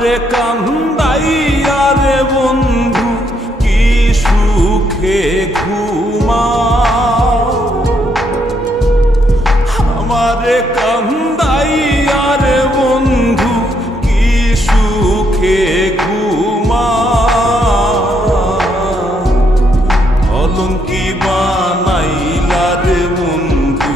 রে কান্দাইয়া রে বন্ধু কি সুখে ঘুম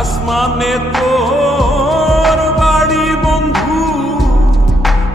আসমানে তোর বাড়ি বন্ধু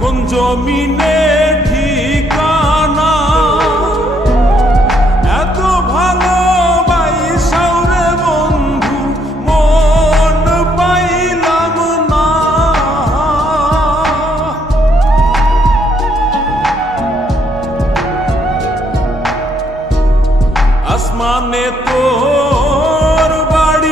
কোন জমিনে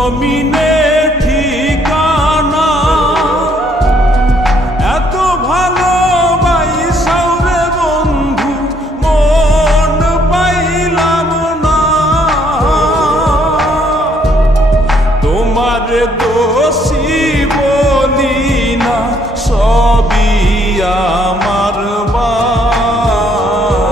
dominate.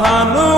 ਸਾਨੂੰ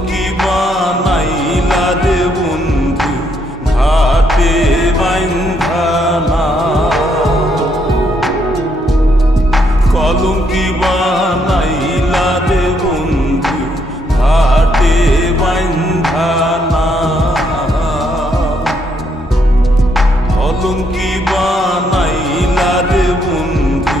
কি বানাইলা রে বন্ধু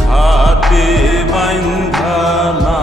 ভাতে বাইন্ধালা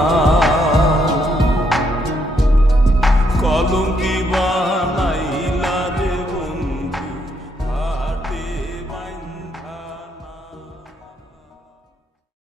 কলঙ্কি বা